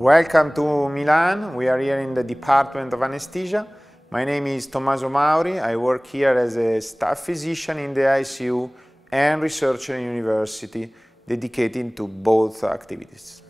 Welcome to Milan. We are here in the Department of Anesthesia. My name is Tommaso Mauri. I work here as a staff physician in the ICU and researcher in university dedicated to both activities.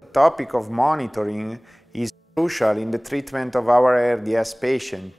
The topic of monitoring is crucial in the treatment of our ARDS patient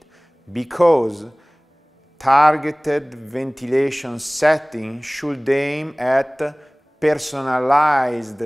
because targeted ventilation setting should aim at personalized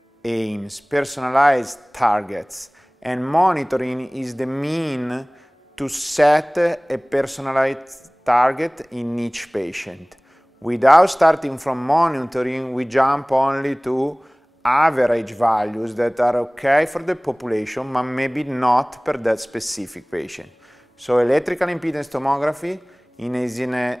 aims, personalized targets, and monitoring is the mean to set a personalized target in each patient. Without starting from monitoring, we jump only to average values that are okay for the population, but maybe not per that specific patient. So electrical impedance tomography is in a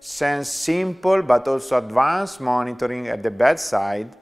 sense simple but also advanced monitoring at the bedside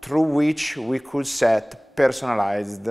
through which we could set personalized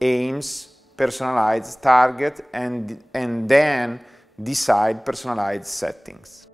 aims, personalized target and, and then decide personalized settings.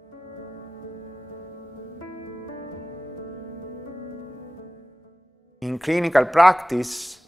In clinical practice,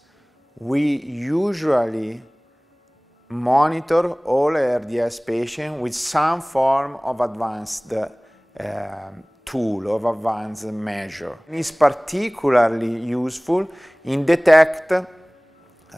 we usually monitor all RDS patients with some form of advanced uh, tool, of advanced measure. It is particularly useful in detect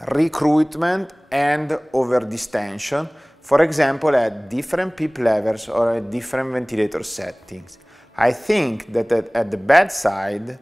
recruitment and overdistension, for example at different PEEP levels or at different ventilator settings. I think that at, at the bedside,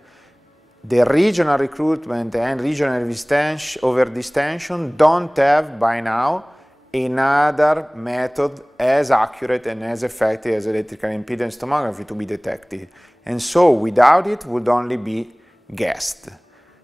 the regional recruitment and regional overdistension don't have by now another method as accurate and as effective as electrical impedance tomography to be detected. And so without it would only be guessed.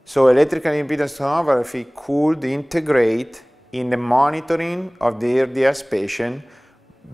So electrical impedance tomography could integrate in the monitoring of the ARDS patient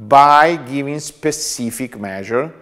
by giving specific measure,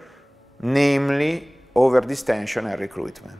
namely overdistension and recruitment.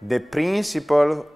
The principle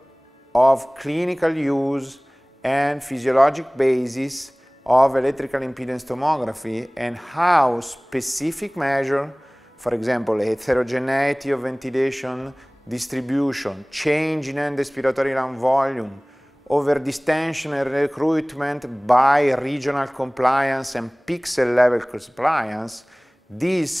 of clinical use and physiologic basis of electrical impedance tomography and how specific measure, for example, heterogeneity of ventilation distribution, change in end expiratory lung volume, overdistension and recruitment by regional compliance and pixel level compliance, this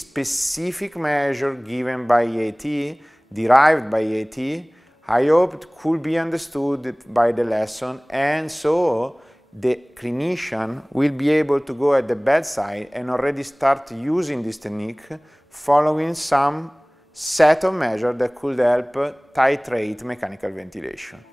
specific measure given by EIT derived by EIT, I hoped could be understood by the lesson and so the clinician will be able to go at the bedside and already start using this technique following some set of measures that could help titrate mechanical ventilation.